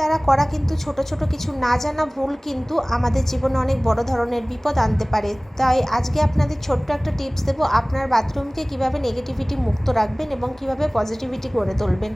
দ্বারা করা কিন্তু ছোট ছোট কিছু না জানা ভুল কিন্তু আমাদের জীবনে অনেক বড় ধরনের বিপদ আনতে পারে। তাই আজকে আপনাদের ছোট্ট একটা টিপস দেবো, আপনার বাথরুমকে কীভাবে নেগেটিভিটি মুক্ত রাখবেন এবং কীভাবে পজিটিভিটি করে তুলবেন।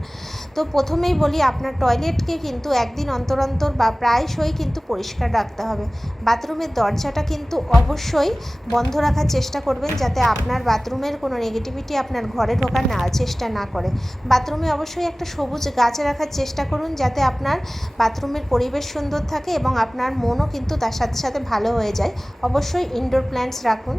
তো প্রথমেই বলি, আপনার টয়লেটকে কিন্তু একদিন অন্তর অন্তর বা প্রায়শই কিন্তু পরিষ্কার রাখতে হবে। বাথরুমের দরজাটা কিন্তু অবশ্যই বন্ধ রাখার চেষ্টা করবেন যাতে আপনার বাথরুমের কোনো নেগেটিভিটি আপনার ঘরে ঢোকার না চেষ্টা না করে। বাথরুমে অবশ্যই একটা সবুজ গাছ রাখার চেষ্টা করুন যাতে আপনার বাথরুমের পরিবেশ সুন্দর থাকে এবং আপনার মনও কিন্তু তার সাথে সাথে ভালো হয়ে যায়। অবশ্যই ইনডোর প্ল্যান্টস রাখুন।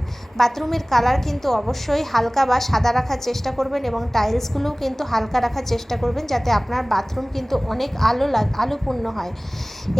বাথরুমের কালার কিন্তু অবশ্যই হালকা বা সাদা রাখার চেষ্টা করবেন এবং টাইলসগুলোও কিন্তু হালকা রাখার চেষ্টা করবেন যাতে আপনার বাথরুম কিন্তু অনেক আলো আলোপূর্ণ হয়।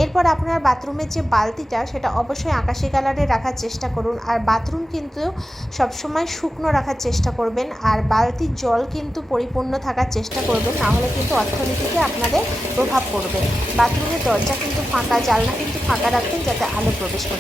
এরপর আপনার বাথরুমের যে বালতিটা, সেটা অবশ্যই আকাশি কালারে রাখার চেষ্টা করুন। আর বাথরুম কিন্তু সবসময় শুকনো রাখার চেষ্টা করবেন। আর বালতির জল কিন্তু পরিপূর্ণ থাকার চেষ্টা করবেন। নাহলে কিন্তু অর্থনীতিতে আপনাদের প্রভাব পড়বে। বাথরুমের দরজা কিন্তু ফাঁকা জানলা কিন্তু ফাঁকা রাখবেন যাতে আলো প্রবেশ করে